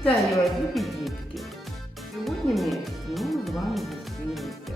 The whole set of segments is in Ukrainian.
Вітаю вас, дітки! Сьогодні ми знову з вами зустрілися.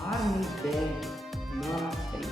Гарний день, настрій.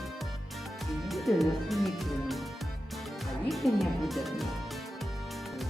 І у нас. А ліплення буде в нас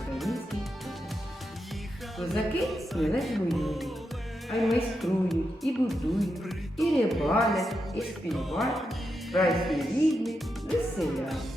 український козак. Козаки не лише воюють, а й майструють, і будують, і рибалять, і співають, край рідний, веселять.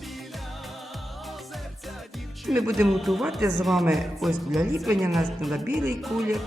Ми будемо готувати з вами ось для ліплення нас на білий колір,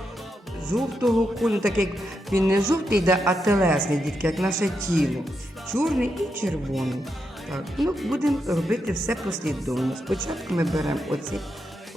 жовтого кольору, так як він не жовтий йде, а телесний, дітки, як наше тіло. Чорний і червоний. Так, ну будемо робити все послідовно. Спочатку ми беремо оці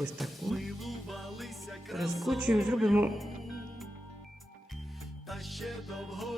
ось таку, розкочуємо, зробимо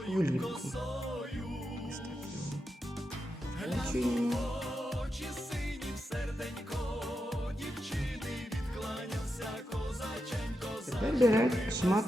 голівку. Ось так його. Скочуємо. Беремо шмат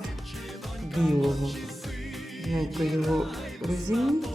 білого. Ненько його розімніть.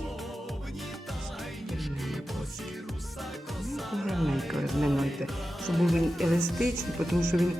Гарненько розминайте, щоб був він еластичний, тому що він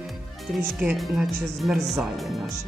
трішки наче змерзає наше.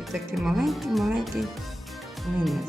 І такий маленький-маленький робимо.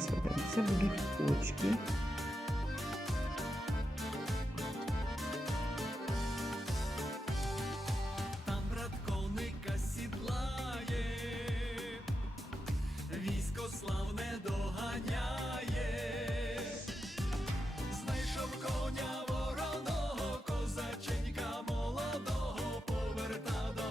Це будуть очки.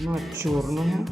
Шмат чорного.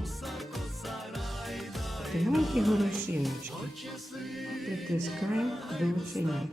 Маленькі горошиночки. Притискаємо до оченят.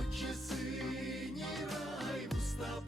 Очі сині рай, уста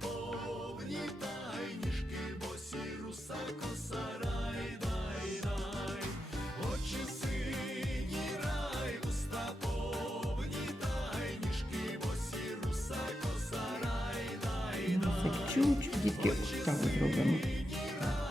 чуть-чуть дітки так зробимо.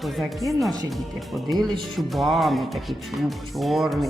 Козаки наші діти ходили з чубами, такий чуб чорний,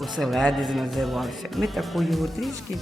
оселедець називався. Ми тако його трішки,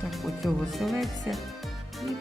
так оцього селедця і. І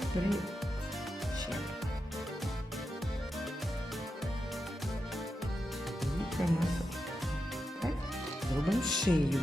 це в нас зробимо шию.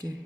Трішки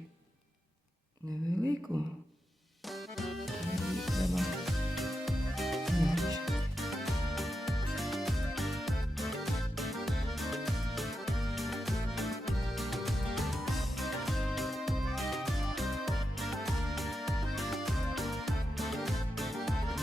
невелику. Треба менше.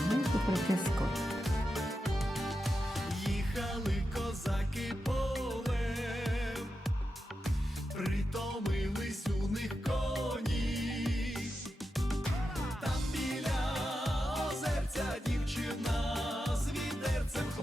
Маленьку притискати.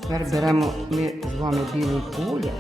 Тепер беремо ми з вами білий колір,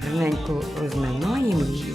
гарненько розминаємо її.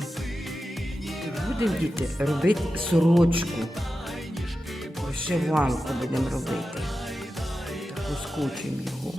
І будемо діти робити сорочку. Вишиванку будемо робити. Так його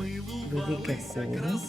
велике коло.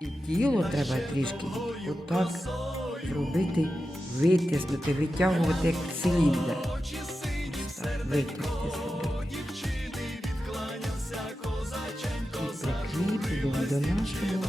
І тіло треба трішки отак зробити, витиснути, витягувати як циліндр. Ось до нашого.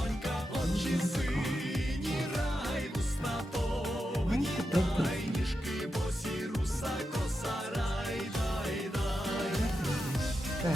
Так.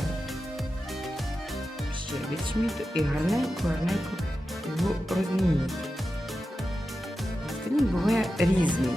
Ще відшміту і гарненько, гарненько його розмінити. Пластилін буває різний.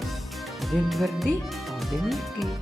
Один твердий, а один м'який.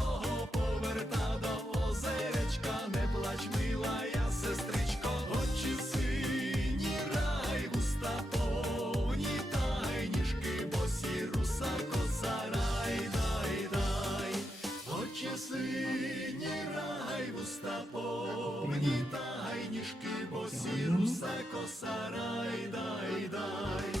Повні тайніжки, босі руса коса рай, дай, дай,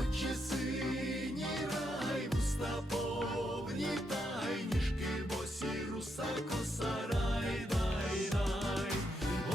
очі сині рай, вуста повні тайніжки, босі руса коса рай, дай, дай,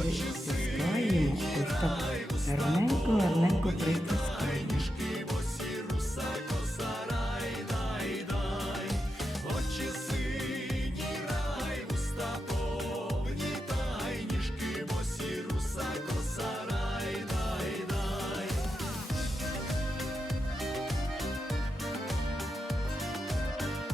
очі Притискаємо, ось так гарненько, гарненько притискаємо. синіжки,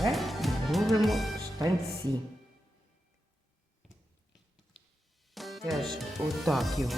Тепер робимо штанці. Теж отак його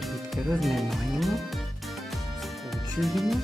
дітки розминаємо, скручуємо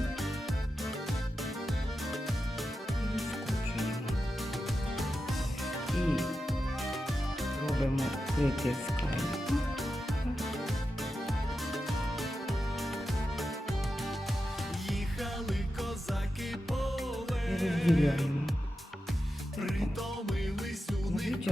і скручуємо. І робимо притискання. Їхали козаки поле, розділяємо притомились у них. І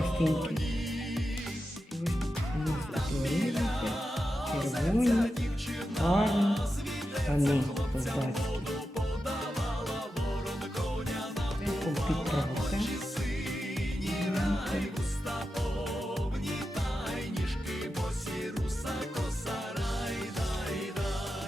утворилися червоні, гарні штани козацькі. Підправка.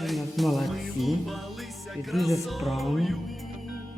У нас молодці, ви дуже справні.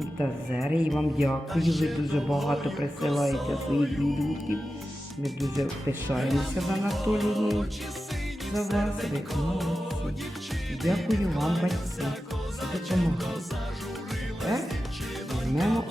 Фантазери, і вам дякую. Ви дуже багато присилаєте своїх відгуків. Ми дуже пишаємося за Анатолією, за вас. Ви. Дякую вам, батьки. Тепер візьмемо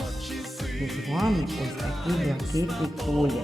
з вами ось такий блакитний колір.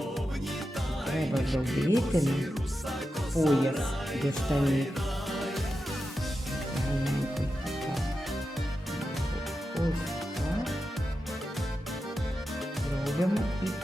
Треба зробити пояс до штанів.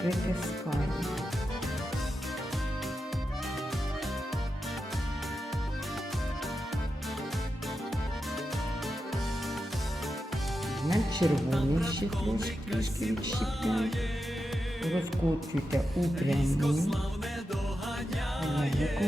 Робимо і притискаємо. Візьмемо червоний ще трошки, відщипнемо. Розкочуйте у пряму. Легко.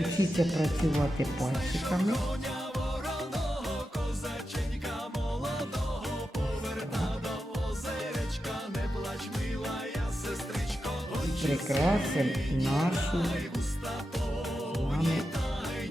Учіться працювати пальчиками. Прикрасим нашу з вами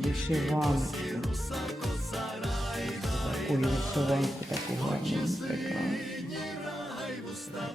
вишиванку. Таку вишиванку, таку гарну прикрасу.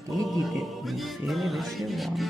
Ви, діти, носили вишиванки.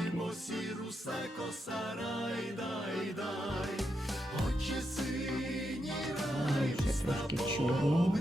Ой, Вже трошки чорного.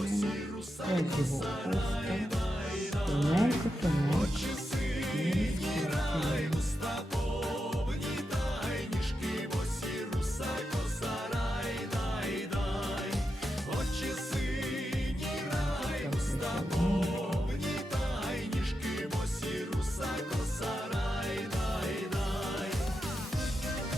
Ось його уста. Тоненько, тоненько. Не розкручуємо.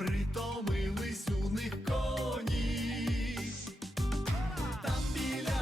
Притомились у них коні, там біля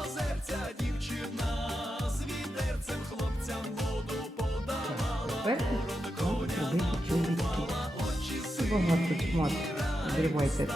озерця дівчина з відерцем хлопцям воду подавала. Робити чоловіки. Багато шмат зривайте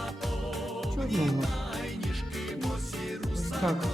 чорного. Ось так.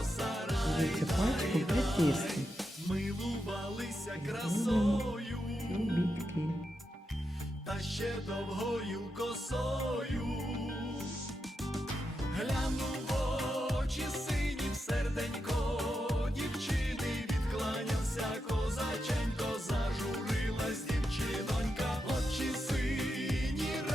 Дивіться, пальчиком притисніть. Милувалися красою, чобітки. Та ще довгою косою. Глянув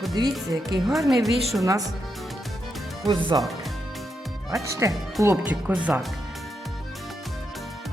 подивіться, який гарний вийшов у нас козак. Бачите, хлопчик козак.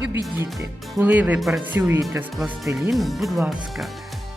Любі діти, коли ви працюєте з пластиліном, будь ласка,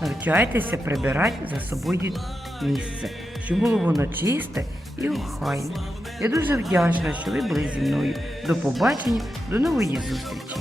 навчайтеся прибирати за собою місце, щоб було воно чисте і охайне. Я дуже вдячна, що ви були зі мною. До побачення, до нової зустрічі!